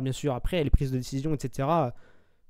bien sûr. Après, les prises de décision, etc.,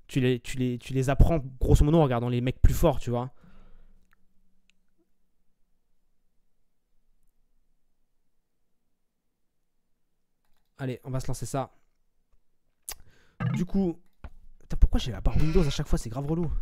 tu les, tu les, tu les apprends grosso modo en regardant les mecs plus forts, tu vois. Allez, on va se lancer ça. Du coup, pourquoi j'ai la barre Windows à chaque fois C'est grave relou.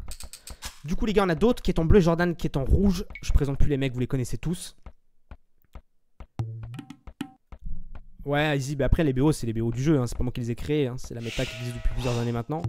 Du coup, les gars, on a d'autres qui est en bleu, Jordan qui est en rouge. Je présente plus les mecs, vous les connaissez tous. Ouais, easy. Bah après, les BO, c'est les BO du jeu. Hein. C'est pas moi qui les ai créés. Hein. C'est la méta qui existe depuis plusieurs années maintenant.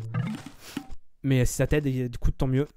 Mais si ça t'aide, du coup, tant mieux.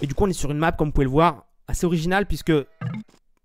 Et du coup, on est sur une map, comme vous pouvez le voir, assez originale, puisque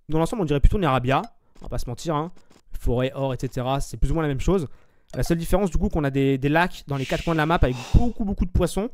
dans l'ensemble, on dirait plutôt une Arabia. On va pas se mentir. Hein. Forêt, or, etc. C'est plus ou moins la même chose. La seule différence, du coup, qu'on a des, lacs dans les quatre coins de la map avec beaucoup, beaucoup de poissons.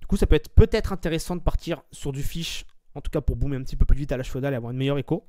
Du coup, ça peut être peut-être intéressant de partir sur du fish. En tout cas, pour boomer un petit peu plus vite à la cheval et avoir une meilleure écho.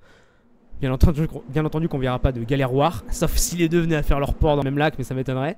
Bien entendu, bien entendu qu'on verra pas de galéroir. Sauf si les deux venaient à faire leur port dans le même lac, mais ça m'étonnerait.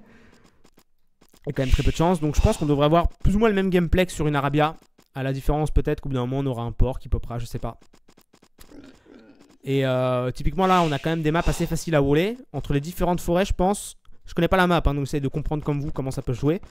Il y a quand même très peu de chance. Donc je pense qu'on devrait avoir plus ou moins le même gameplay que sur une Arabia. À la différence peut-être qu'au bout d'un moment on aura un port qui popera, je sais pas. Et euh, typiquement là on a quand même des maps assez faciles à rouler. Entre les différentes forêts je pense. Je connais pas la map, hein, donc j'essaie de comprendre comme vous comment ça peut jouer.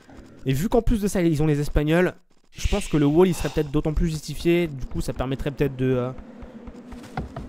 Et vu qu'en plus de ça ils ont les Espagnols, je pense que le wall il serait peut-être d'autant plus justifié. Du coup ça permettrait peut-être de, euh,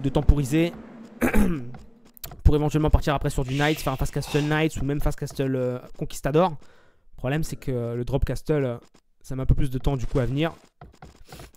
de temporiser. pour éventuellement partir après sur du Knight, faire un Fast Castle Knights ou même Fast Castle euh, Conquistador. Le problème c'est que le Drop Castle, euh, ça met un peu plus de temps du coup à venir.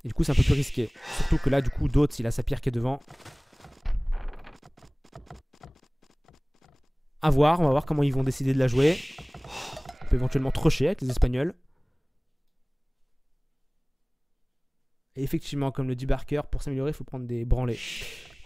Et du coup c'est un peu plus risqué. Surtout que là du coup d'autres, il a sa pierre qui est devant. A voir, on va voir comment ils vont décider de la jouer. On peut éventuellement trocher avec les Espagnols. Et effectivement, comme le dit Barker, pour s'améliorer, il faut prendre des branlés.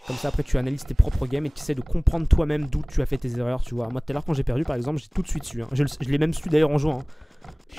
Comme ça, après, tu analyses tes propres games et tu essaies de comprendre toi-même d'où tu as fait tes erreurs, tu vois. Moi, tout à l'heure, quand j'ai perdu, par exemple, j'ai tout de suite su. Hein. Je, l'ai même su d'ailleurs en jouant. Hein.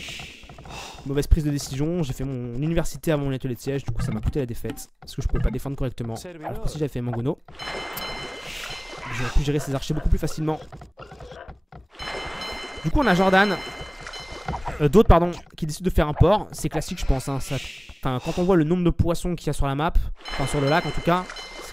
Mauvaise prise de décision. J'ai fait mon université avant mon atelier de siège. Du coup, ça m'a coûté la défaite. Parce que je pouvais pas défendre correctement. Alors que si j'avais fait Mangono, j'aurais pu gérer ces archers beaucoup plus facilement. Du coup, on a Jordan. Euh, d'autres, pardon, qui décident de faire un port. C'est classique, je pense. Hein. quand on voit le nombre de poissons qu'il y a sur la map, enfin sur le lac en tout cas,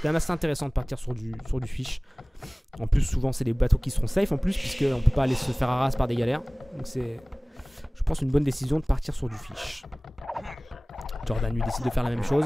quand même assez intéressant de partir sur du, sur du fish. En plus, souvent, c'est des bateaux qui seront safe en plus, puisqu'on peut pas aller se faire arras par des galères. Donc c'est, je pense, une bonne décision de partir sur du fish. Jordan lui décide de faire la même chose.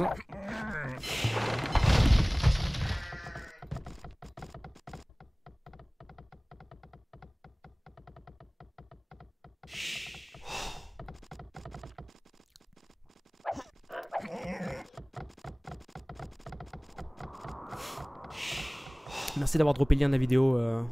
Merci d'avoir droppé le lien de la vidéo. Euh.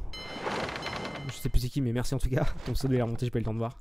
Je sais plus c'est qui, mais merci en tout cas. Ton pseudo est remonté, j'ai pas eu le temps de voir.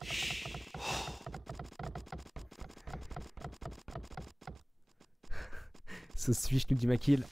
Ce fiche nous dit ma kill.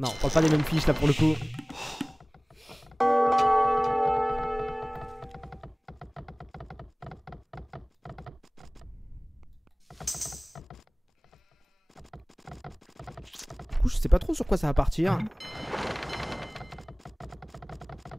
Non, on parle pas des mêmes fiches là pour le coup. Pas trop sur quoi ça va partir.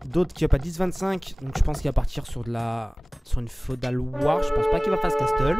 D'autres qui a pas 10-25, donc je pense qu'il va partir sur de la... Sur une Feudal War, je pense pas qu'il va faire Castle.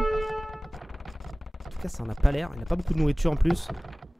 En tout cas, ça en a pas l'air, il a pas beaucoup de nourriture en plus.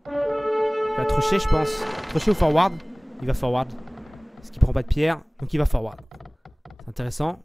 Il va trucher, je pense. Trucher ou forward Il va forward. Parce qu'il prend pas de pierre, donc il va forward. C'est intéressant.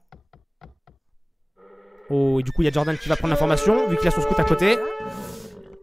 Oh, et du coup, il y a Jordan qui va prendre l'information, vu qu'il a son scout à côté.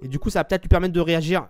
Et du coup, ça va peut-être lui permettre de réagir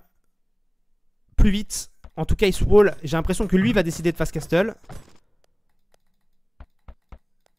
plus vite. En tout cas, il se wall. J'ai l'impression que lui va décider de fast castle.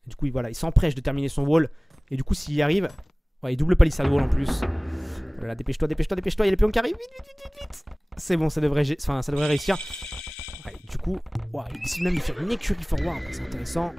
Du coup, voilà, il s'empresse de terminer son wall. Et du coup, s'il y arrive, ouais, il double palissade wall en plus. Voilà, dépêche-toi, dépêche-toi, dépêche-toi. Il y a les pions qui arrivent. Vite, vite, vite, vite. C'est bon, ça devrait, enfin, ça devrait réussir. du coup, il décide même de faire une écurie forward. C'est intéressant.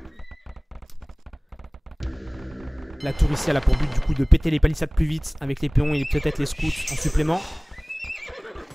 La tour ici, elle a pour but du coup de péter les palissades plus vite avec les pions et peut-être les scouts en supplément.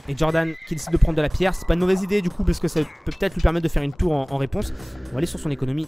Et Jordan qui décide de prendre de la pierre. C'est pas une mauvaise idée du coup parce que ça peut peut-être lui permettre de faire une tour en, réponse. On va aller sur son économie.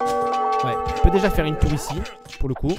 Ouais, il peut déjà faire une tour ici pour le coup.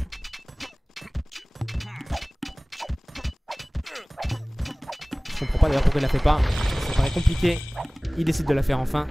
Je comprends pas d'ailleurs pourquoi il la fait pas. Ça paraît compliqué. Il décide de la faire enfin.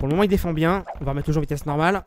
pour le moment il défend bien. On va remettre toujours vitesse normale.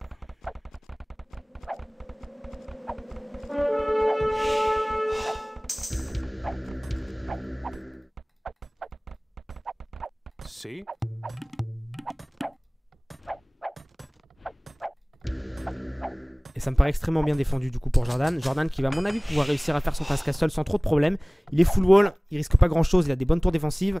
Extrêmement bien défendu du coup pour Jordan. Jordan qui va à mon avis pouvoir réussir à faire son pass castle sans trop de problèmes. Il est full wall, il risque pas grand chose, il a des bonnes tours défensives.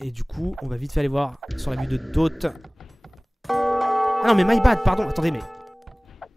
Et du coup, on va vite fait aller voir sur la vue de Dot. Ah non, mais my bad, pardon. Attendez, mais.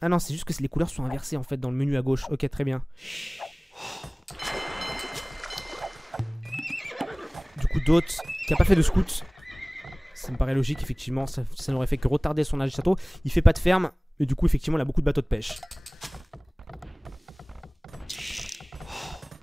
Ah non, c'est juste que les couleurs sont inversées en fait dans le menu à gauche. Ok, très bien. Du coup, Dot qui a pas fait de scout. Ça me paraît logique, effectivement. Ça, n'aurait fait que retarder son âge château. Il fait pas de ferme, mais du coup, effectivement, il a beaucoup de bateaux de pêche.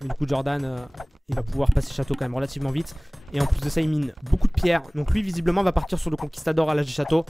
du coup, Jordan, euh, il va pouvoir passer château quand même relativement vite. Et en plus de ça, il mine beaucoup de pierres. Donc lui, visiblement, va partir sur le conquistador à l'âge château.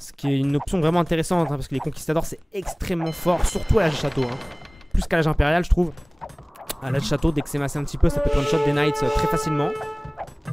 Ce qui est une option vraiment intéressante, hein, parce que les conquistadors, c'est extrêmement fort, surtout à l'âge château. Hein. Plus qu'à l'âge impérial, je trouve. À l'âge château, dès que c'est massé un petit peu, ça peut one shot des knights euh, très facilement.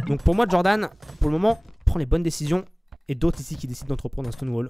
Donc pour moi, Jordan, pour le moment, prend les bonnes décisions. Et d'autres ici qui décident d'entreprendre un Stonewall.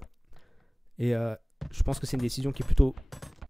Et euh, je pense que c'est une décision qui est plutôt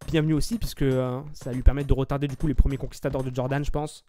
bienvenue aussi, puisque euh, ça lui permettre de retarder du coup les premiers conquistadors de Jordan, je pense.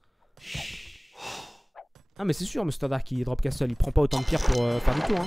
Ah mais c'est sûr, Mustardar qui drop castle, il prend pas autant de pierres pour euh, faire du tour. Hein.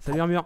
Salut Armure.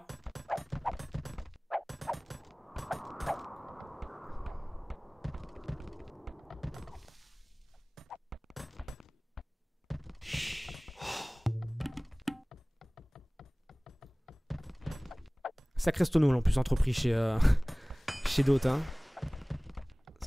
Sacré Stonewall en plus entrepris chez, euh, chez. Ça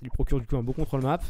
lui procure du coup un beau contrôle map.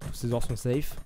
Tous ses ors sont safe.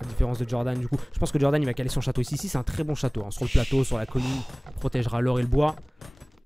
A différence de Jordan du coup. Je pense que Jordan il va caler son château ici. Ici c'est un très bon château. Hein. Sur le plateau, sur la colline. Protégera l'or et le bois.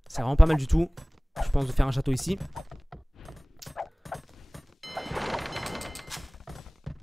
C'est vraiment pas mal du tout. Je pense de faire un château ici.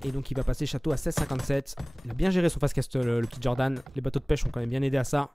Et donc il va passer château à 16,57. Il a bien géré son fast castle le petit Jordan. Les bateaux de pêche ont quand même bien aidé à ça.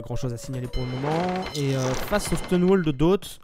Grand chose à signaler pour le moment. Et euh, face au Stonewall de Dot,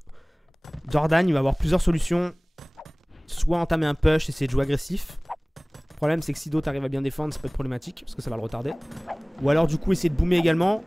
Jordan il va avoir plusieurs solutions. Soit entamer un push, essayer de jouer agressif. Le problème c'est que si Dot arrive à bien défendre, ça peut être problématique parce que ça va le retarder. Ou alors du coup essayer de boomer également.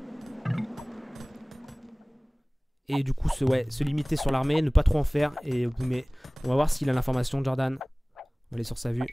Et du coup se, ouais, se limiter sur l'armée, ne pas trop en faire et boomer. On va voir s'il a l'information Jordan. On va aller sur sa vue.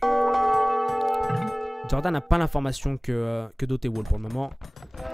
Jordan n'a pas l'information que, euh, que Dot et Wall pour le moment.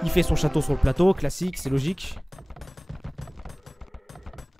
Il fait son château sur le plateau, classique, c'est logique.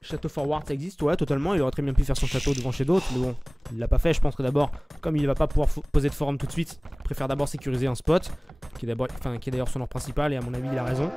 Château forward, ça existe, ouais, totalement. Il aurait très bien pu faire son château devant chez d'autres, mais bon, il l'a pas fait. Je pense que d'abord, comme il va pas pouvoir poser de forum tout de suite, il préfère d'abord sécuriser un spot, qui est d'ailleurs son ordre principal, et à mon avis, il a raison.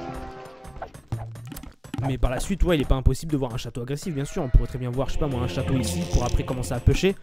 Mais par la suite, ouais, il est pas impossible de voir un château agressif, bien sûr. On pourrait très bien voir, je sais pas moi, un château ici pour après commencer à pêcher.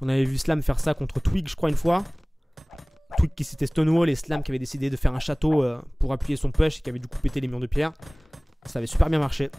On avait vu Slam faire ça contre Twig, je crois, une fois qui c'était Stonewall et Slam qui avait décidé de faire un château euh, pour appuyer son push et qui avait du coup pété les murs de pierre. Ça avait super bien marché.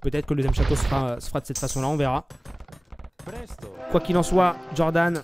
Peut-être que le deuxième château se fera, fera de cette façon-là, on verra. Quoi qu'il en soit, Jordan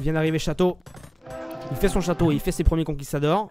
vient d'arriver château. Il fait son château et il fait ses premiers conquistadors.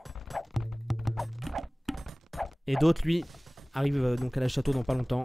Et d'autres, lui, arrivent euh, donc à la château dans pas longtemps.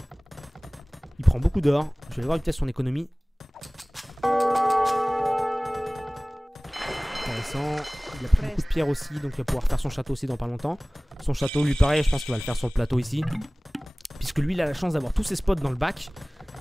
Il prend beaucoup d'or. Je vais voir peut-être son économie. Il a pris beaucoup de pierres aussi, donc il va pouvoir faire son château aussi dans pas longtemps. Son château, lui, pareil, je pense qu'il va le faire sur le plateau ici. Puisque lui, il a la chance d'avoir tous ses spots dans le bac.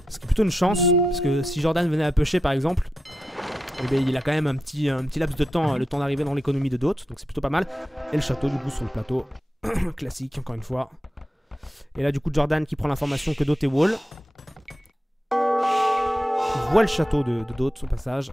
Ce qui est plutôt une chance, parce que si Jordan venait à pêcher, par exemple, eh il a quand même un petit, un petit laps de temps, le temps d'arriver dans l'économie de d'autres, donc c'est plutôt pas mal. Et le château, du coup, sur le plateau, classique, encore une fois. Et là, du coup, Jordan qui prend l'information que Dot est wall. Voit le château de, de Dot, son passage.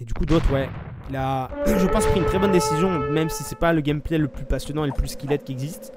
Et du coup, d'autres, ouais. Il a, je pense, pris une très bonne décision, même si c'est pas le gameplay le plus passionnant et le plus skilled qui existe.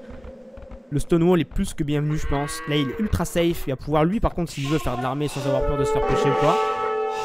Le Stonewall est plus que bienvenu, je pense. Là, il est ultra safe. Il va pouvoir, lui, par contre, s'il veut faire de l'armée sans avoir peur de se faire pêcher ou quoi,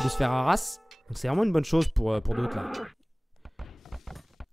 de se faire harass. Donc, c'est vraiment une bonne chose pour, euh, pour d'autres, là.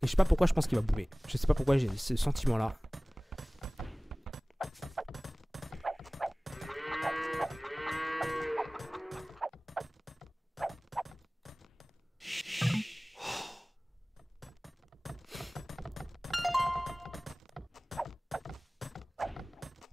Et je sais pas pourquoi je pense qu'il va bouger. Je sais pas pourquoi j'ai ce sentiment-là.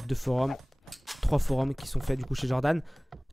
Deux forums, trois forums qui sont faits du coup chez Jordan.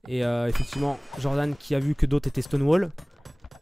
Et euh, effectivement, Jordan qui a vu que d'autres étaient Stonewall.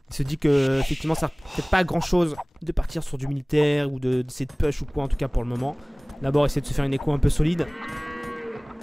Il se dit que effectivement ça peut pas grand chose de partir sur du militaire ou de de push ou quoi en tout cas pour le moment. D'abord essayer de se faire une écho un peu solide.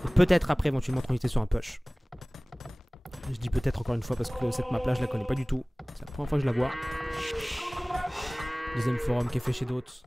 Et peut-être après éventuellement transiter sur un push. Je dis peut-être encore une fois parce que cette map là je la connais pas du tout. C'est la première fois que je la vois. Deuxième forum qui est fait chez d'autres.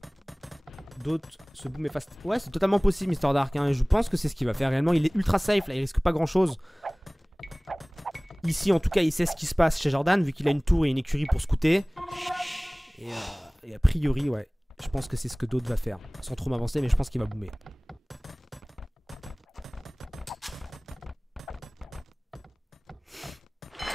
D'autres se boom est fast. Ouais c'est totalement possible Mister Dark hein, et je pense que c'est ce qu'il va faire réellement. Il est ultra safe là, il risque pas grand chose. Ici, en tout cas, il sait ce qui se passe chez Jordan, vu qu'il a une tour et une écurie pour scouter. Et, euh, et a priori, ouais, je pense que c'est ce que d'autres va faire. Sans trop m'avancer, mais je pense qu'il va boomer.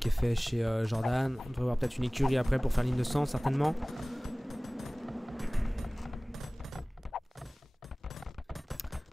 Qui est fait chez euh, Jordan. On devrait avoir peut-être une écurie après pour faire ligne de sang, certainement.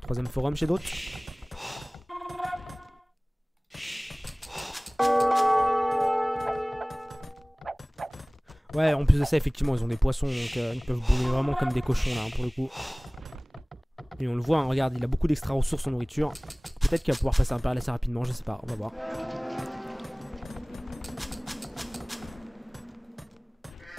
Troisième forum chez d'autres. Ouais, en plus de ça, effectivement, ils ont des poissons, donc euh, ils peuvent bouger vraiment comme des cochons, là, hein, pour le coup. Et on le voit, hein, regarde, il a beaucoup d'extra ressources en nourriture. Peut-être qu'il va pouvoir passer un période assez rapidement, je sais pas, on va voir.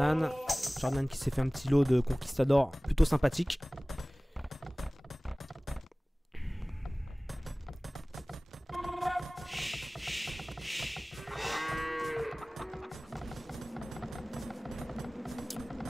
Jordan. Qui s'est fait un petit lot de conquistadors plutôt sympathique.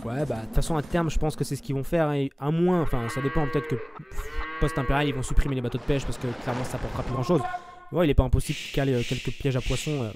Ouais, bah, de toute façon, à terme, je pense que c'est ce qu'ils vont faire. Et à moins, enfin, ça dépend, peut-être que post-impérial, ils vont supprimer les bateaux de pêche parce que clairement, ça apportera plus grand chose. Ouais, il est pas impossible qu'ils calent euh, quelques pièges à poissons, euh,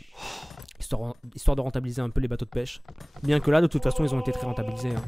histoire de rentabiliser un peu les bateaux de pêche. Bien que là, de toute façon, ils ont été très rentabilisés. hein.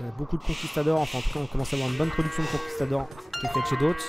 A beaucoup de conquistadors, enfin en tout cas on commence à avoir une bonne production de conquistadors qui est faite chez d'autres.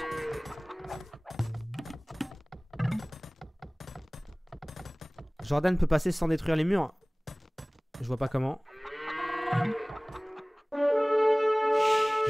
Jordan peut passer sans détruire les murs. Je vois pas comment.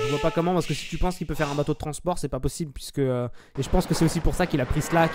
Je vois pas comment parce que si tu penses qu'il peut faire un bateau de transport, c'est pas possible puisque euh, et je pense que c'est aussi pour ça qu'il a pris Slack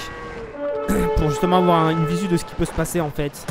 pour justement avoir un- une visu de ce qui peut se passer en fait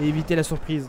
et éviter la surprise.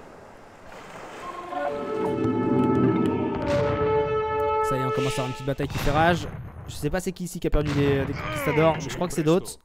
Ça y est, on commence à avoir une petite bataille qui fait rage. Je sais pas c'est qui ici qui a perdu des, des conquistadors, mais je crois que c'est d'autres.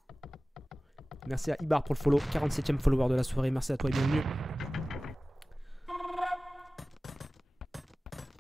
Merci à Ibar pour le follow, 47ème follower de la soirée, merci à toi et bienvenue.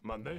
Monday?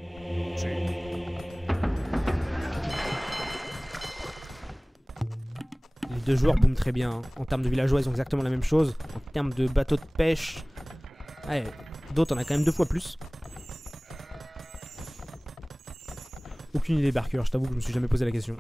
Les deux joueurs boom très bien. hein. En termes de villageois, ils ont exactement la même chose. En termes de bateaux de pêche, ouais, d'autres, on a quand même deux fois plus. Aucune idée, Barker. Je t'avoue que je me suis jamais posé la question.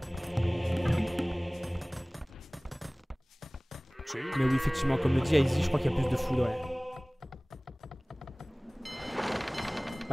Mais oui, effectivement, comme le dit Aizy, je crois qu'il y a plus de foudre. Ouais.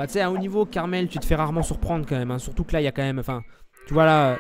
Bah, tu sais, à haut niveau, Carmel, tu te fais rarement surprendre quand même. hein. Surtout que là, il y a quand même. Enfin, tu vois là.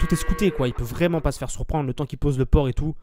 tout est scouté quoi. Il peut vraiment pas se faire surprendre le temps qu'il pose le port et tout.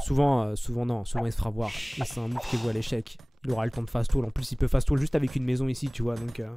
Souvent, euh, souvent non. Souvent, il se fera voir. Et c'est un move qui voit l'échec. Il aura le temps de fast wall. En plus, il peut fast wall juste avec une maison ici, tu vois. Donc, euh,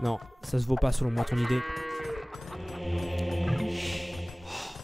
non, ça se vaut pas selon moi ton idée.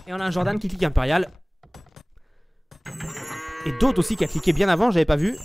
Et on a un Jordan qui clique impérial. Et d'autres aussi qui a cliqué bien avant, j'avais pas vu.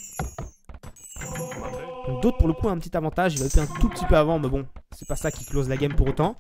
Donc d'autres pour le coup a un petit avantage, il a été un tout petit peu avant, mais bon, c'est pas ça qui close la game pour autant.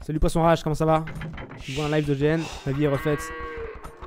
Salut Poisson Rage, comment ça va? Je vois un live de GN, ma vie est refaite.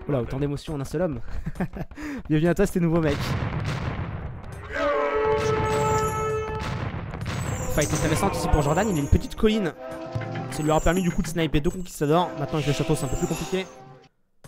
Oula, autant d'émotions en un seul homme. Bienvenue à toi, c'était nouveau mec. Fight intéressante ici pour Jordan, il a une petite colline. Ça lui aura permis du coup de sniper deux conquistadors. Maintenant avec le château c'est un peu plus compliqué.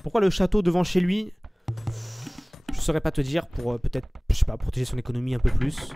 Pourquoi le château devant chez lui? Je saurais pas te dire pour euh, peut-être, je sais pas, protéger son économie un peu plus.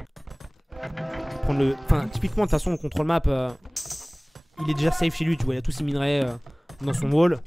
Prendre le... Enfin, typiquement de toute façon on contrôle map... euh, il est déjà safe chez lui, tu vois, il a tous ses minerais euh, dans son wall. Donc,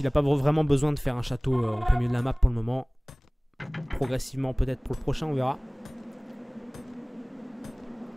il a pas vr- vraiment besoin de faire un château plein milieu de la map pour le moment. Progressivement peut-être pour le prochain, on verra.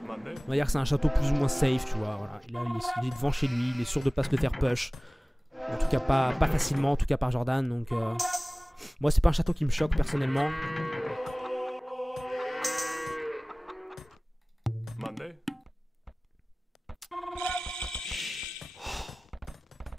On va dire que c'est un château plus ou moins safe, tu vois. Voilà. Là, il, est, il est devant chez lui, il est sûr de pas se le faire push. En tout cas, pas, pas facilement, en tout cas par Jordan. Donc, euh, Moi, c'est pas un château qui me choque personnellement.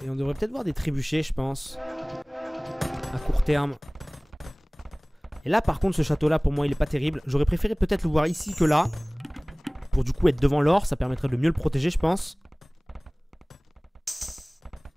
Et on devrait peut-être voir des trébuchets, je pense. À court terme. Et là, par contre, ce château-là, pour moi, il est pas terrible. J'aurais préféré peut-être le voir ici que là. Pour du coup être devant l'or. Ça permettrait de mieux le protéger, je pense.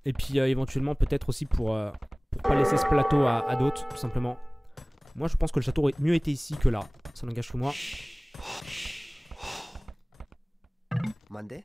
Et puis, euh, éventuellement, peut-être aussi pour, euh, pour pas laisser ce plateau à, à d'autres, tout simplement. Moi, je pense que le château aurait mieux été ici que là. Ça n'engage que moi.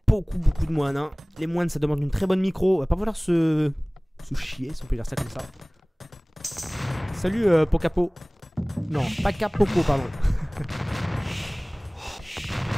Beaucoup beaucoup de moines. hein. Les moines ça demande une très bonne micro. On va pas falloir se, se chier si on peut dire ça comme ça. Salut euh, Pocapo. Non, pas Capoco, pardon.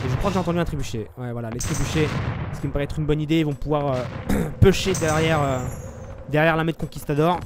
Et je crois que j'ai entendu un trébuchet. Ouais voilà, les trébuchets, ce qui me paraît être une bonne idée, ils vont pouvoir euh, pusher derrière, euh, l'armée de Conquistador.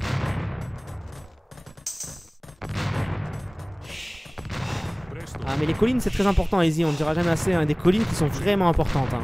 Ah mais les collines c'est très important Easy, on ne dira jamais assez, hein, des collines qui sont vraiment importantes. hein.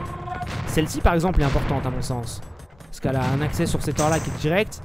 Celle-ci par exemple est importante à mon sens. Parce qu'elle a un accès sur cette heure là qui est direct.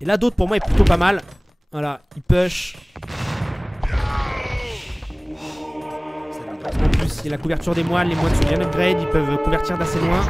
Et là d'autres pour moi est plutôt pas mal. Voilà, il push. En plus il y a la couverture des moines, les moines sont bien upgrade, ils peuvent convertir d'assez loin.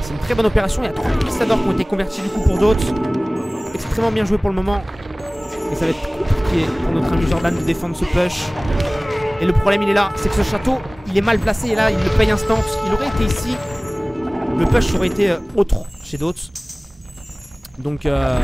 C'est une très bonne opération, il y a trois conquistadors qui ont été convertis du coup pour d'autres. Extrêmement bien joué pour le moment. Et ça va être compliqué pour notre ami Jordan de défendre ce push. Et le problème il est là, c'est que ce château, il est mal placé et là il le paye instant. Il aurait été ici, le push aurait été euh, autre chez d'autres. Donc euh,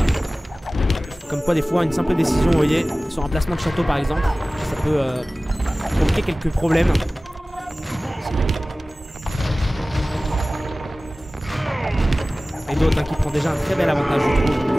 comme quoi des fois une simple décision, vous voyez, sur un placement de château par exemple, ça peut euh, provoquer quelques problèmes. Et d'autres hein, qui prend déjà un très bel avantage je trouve.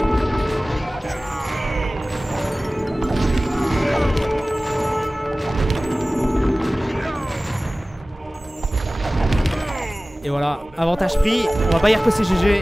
Et voilà, avantage pris. On va pas dire que c'est GG.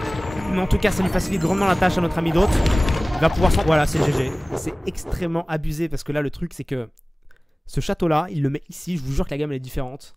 Mais en tout cas, ça lui facilite grandement la tâche à notre ami d'autre. Il va pouvoir. Voilà, c'est GG. C'est extrêmement abusé parce que là, le truc, c'est que ce château-là, il le met ici. Je vous jure que la gamme, elle est différente.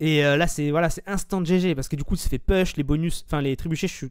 Et euh, là, c'est voilà, c'est instant GG parce que du coup, ça fait push, les bonus, enfin les trébuchets. Je, suis-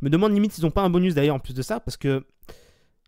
je me demande limite s'ils ont pas un bonus d'ailleurs en plus de ça parce que.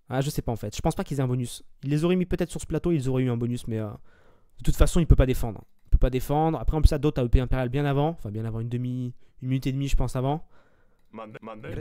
Ah, je sais pas en fait. Je pense pas qu'ils aient un bonus. Ils les auraient mis peut-être sur ce plateau, ils auraient eu un bonus, mais euh, de toute façon, il peut pas défendre. Il peut pas défendre. Après, en plus, ça, d'autres a EP Impérial bien avant. Enfin, bien avant une demi. Une minute et demie, je pense, avant.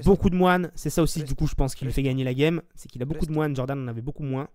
Beaucoup de moines. C'est ça aussi, du coup, je pense, qui lui fait gagner la game. C'est qu'il a beaucoup de moines. Jordan en avait beaucoup moins.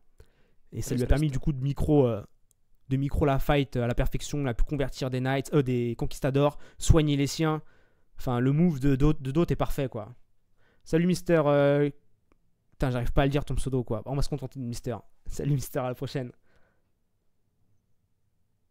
Et ça lui a permis, du coup, de micro. euh, de micro la fight euh, à la perfection, la pu convertir des knights, euh, des conquistadors, soigner les siens. Enfin, le move de Dot de Dot est parfait, quoi. Salut, Mister. euh, Putain, j'arrive pas à le dire ton pseudo, quoi. On va se contenter de Mister. Salut, Mister, à la prochaine.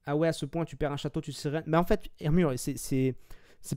Ah ouais, à ce point, tu perds un château, tu se run. Mais en fait, Hermure, c'est. c'est-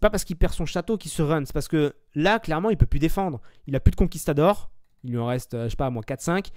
pas parce qu'il perd son château qu'il se run, c'est parce que là, clairement, il peut plus défendre. Il a plus de conquistadors. Il lui en reste, euh, je sais pas, moi 4-5.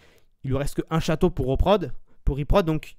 Il lui reste que un château pour reprod, pour reprod, donc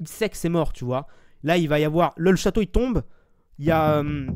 il sait que c'est mort, tu vois. Là, il va y avoir. Là, le château, il tombe. Il y a, euh,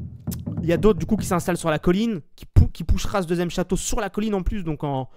il y a d'autres, du coup, qui s'installent sur la colline, qui, pou qui pushera ce deuxième château sur la colline en plus, donc en,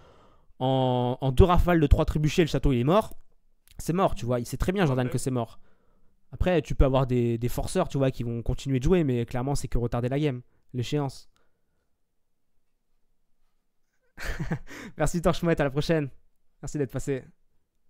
en, en deux rafales de trois trébuchets, le château, il est mort. C'est mort, tu vois. Il sait très bien, Jordan, que c'est mort. Après, tu peux avoir des, des forceurs, tu vois, qui vont continuer de jouer, mais clairement, c'est que retarder la game, l'échéance. Merci Torchmouette, à la prochaine. Merci d'être passé.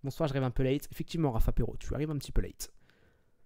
Bonsoir, je rêve un peu late. Effectivement, Rafa Perrault, tu arrives un petit peu late.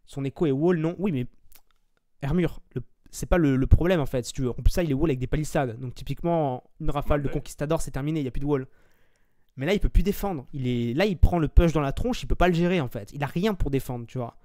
Son écho est wall, non? Oui, mais Hermure, le- c'est pas le, le problème en fait, si tu veux. En plus, ça, il est wall avec des palissades. Donc, typiquement, une rafale de conquistador, c'est terminé, il n'y a plus de wall. Mais là, il peut plus défendre. Il est... Là, il prend le push dans la tronche, il peut pas le gérer en fait. Il a rien pour défendre, tu vois.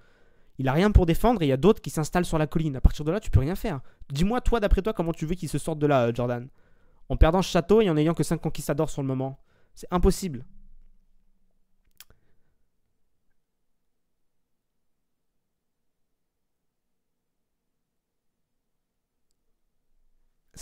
Il a rien pour défendre et il y a d'autres qui s'installent sur la colline. À partir de là, tu peux rien faire. Dis-moi, toi, d'après toi, comment tu veux qu'il se sorte de là, euh, Jordan? En perdant ce château et en ayant que 5 conquistadors sur le moment. C'est impossible.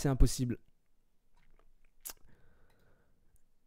C'est impossible.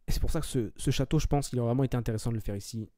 Et c'est pour ça que ce, ce château, je pense qu'il aurait vraiment été intéressant de le faire ici.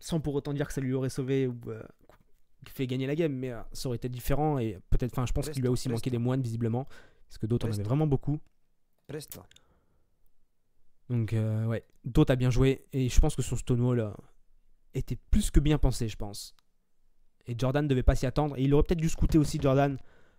Sans pour autant dire que ça lui aurait sauvé ou euh, fait gagner la game, mais euh, ça aurait été différent et peut-être, enfin, je pense qu'il lui a aussi Presto, manqué des moines visiblement, parce que d'autres en avaient vraiment beaucoup. Presto. Donc, euh, ouais, d'autres a bien joué et je pense que son Stonewall euh, était plus que bien pensé, je pense. Et Jordan ne devait pas s'y attendre et il aurait peut-être dû scouter aussi Jordan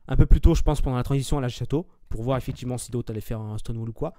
un peu plus tôt, je pense, pendant la transition à la château, pour voir effectivement si d'autres allaient faire un Stonewall ou quoi.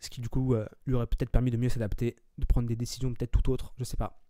Ce qui du coup euh, lui aurait peut-être permis de mieux s'adapter, de prendre des décisions peut-être tout autres, je sais pas.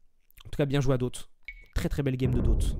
En tout cas, bien joué à d'autres. Très très belle game de d'autres.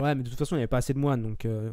Ouais, mais de toute façon, il n'y avait pas assez de moines, donc euh,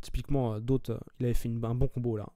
typiquement, euh, d'autres, il avait fait un bon combo là.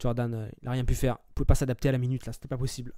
Jordan, il n'a rien pu faire. Il pouvait pas s'adapter à la minute là, c'était pas possible.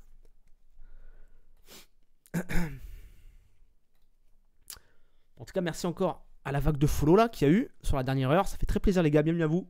En tout cas, merci encore à la vague de follow là qu'il y a eu sur la dernière heure. Ça fait très plaisir, les gars. Bienvenue à vous.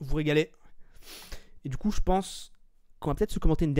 Vous régalez. Et du coup, je pense qu'on va peut-être se commenter une